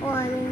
one